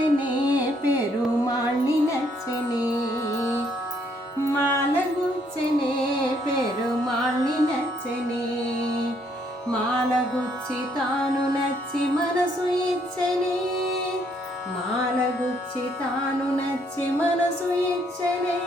నచ్చనే పెరుమాళ్ళి నచ్చనే. మాలగుచ్చనే పెరుమాళ్ళి నచ్చనే. మాలగుచ్చి తాను నచ్చి మనసు ఇచ్చనే. మాలగుచ్చి తాను నచ్చి మనసు ఇచ్చనే.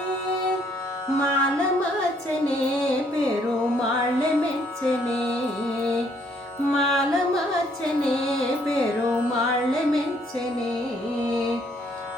మాల మార్చనే పెరుమాళ్ళ మెచ్చనే. మాల మార్చనే పెరుమాళ్ళ మెచ్చనే.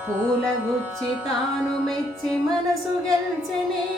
పూలగుచ్చి తాను మెచ్చి మనసు గెల్చనే.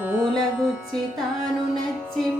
పూలగుచ్చి తాను నచ్చి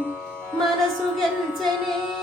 మనసు గెల్చనే.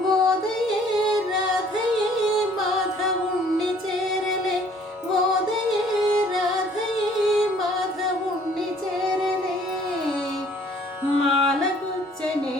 గోదయే రాధయే మాధవుణ్ణి చేరలే. గోదయే రాధయే మాధవుణ్ణి చేరలే. మాలగుచ్చనే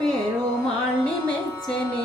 పేరు మాళ్ళి మెచ్చనే.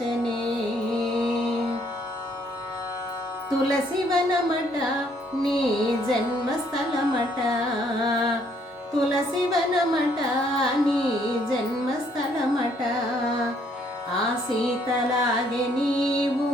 పెరుమాళ్ళి మెచ్చనే తులసి వనమట నీ జన్మస్థలమట. తులసి వనమట నీ జన్మస్థలమట. ఆ సీతలాగే నీవు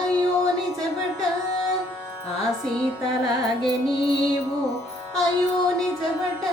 అయ్యో నిజబట ఆ సీతలాగే నీవు అయ్యో నిజబట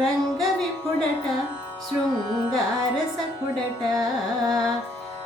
రంగ విపుడట శృంగార సకుడట.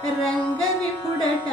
రంగ విపుడట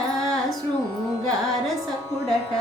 శృంగార సకుడట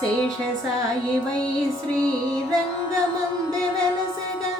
శేషసాయి వై శ్రీరంగమంద వెలసగా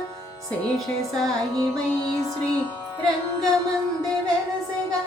శేషసాయి వై శ్రీ రంగమందు వెలసగా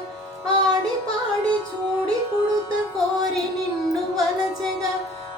ఆడి పాడి చూడి కుడుత కోరి నిన్ను వలచగా.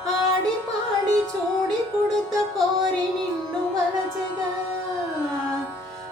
ఆడి పాడి చూడి కుడుత కోరి నిన్ను వలచగా.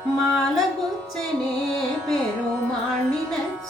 మాల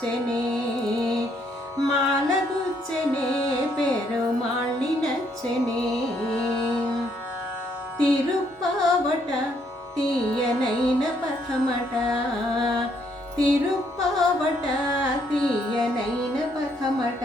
నచ్చనే మాలగుచ్చనే పెరుమాళ్ళి నచ్చనే. తిరుప్పావట తీయనైన పథమట. తిరుప్పావట తీయనైన పథమట.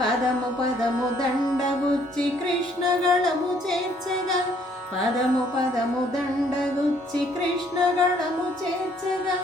పదము పదము దండగుచ్చి కృష్ణగళము చేర్చగా. పదము పదము దండగుచ్చి కృష్ణగళము చేర్చగా.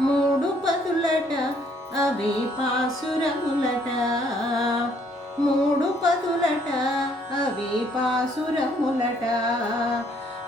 మూడు పదులట అవి పాసురములట. మూడు పదులట అవి పాసురములట.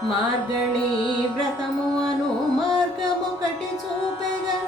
మార్గళి వ్రతము అను మార్గముకటి చూపెగా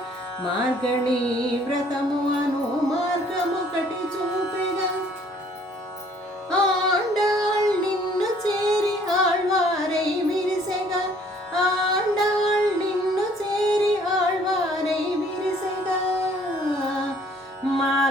మార్గళి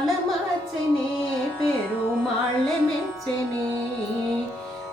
మాల మార్చనే పెరుమాళ్ళ మెచ్చనే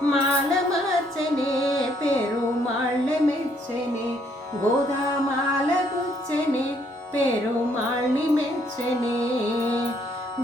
మాల మార్చనే పెరుమాళ్ళ మెచ్చనే గోదామాల గుచ్చనే పెరుమాళ్ళి మెచ్చనే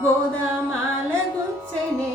గోదామాల గుచ్చనే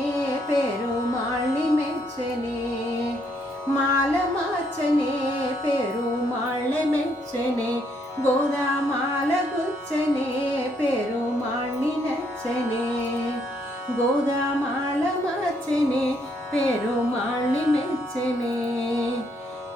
పెరుమాళ్ళి మెచ్చనే మాల మార్చనే పెరుమాళ్ళ నచ్చనే గోదామాల మార్చనే పెరుమాళ్ళి మెచ్చనే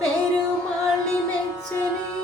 పెరుమాళ్ళి మెచ్చనే.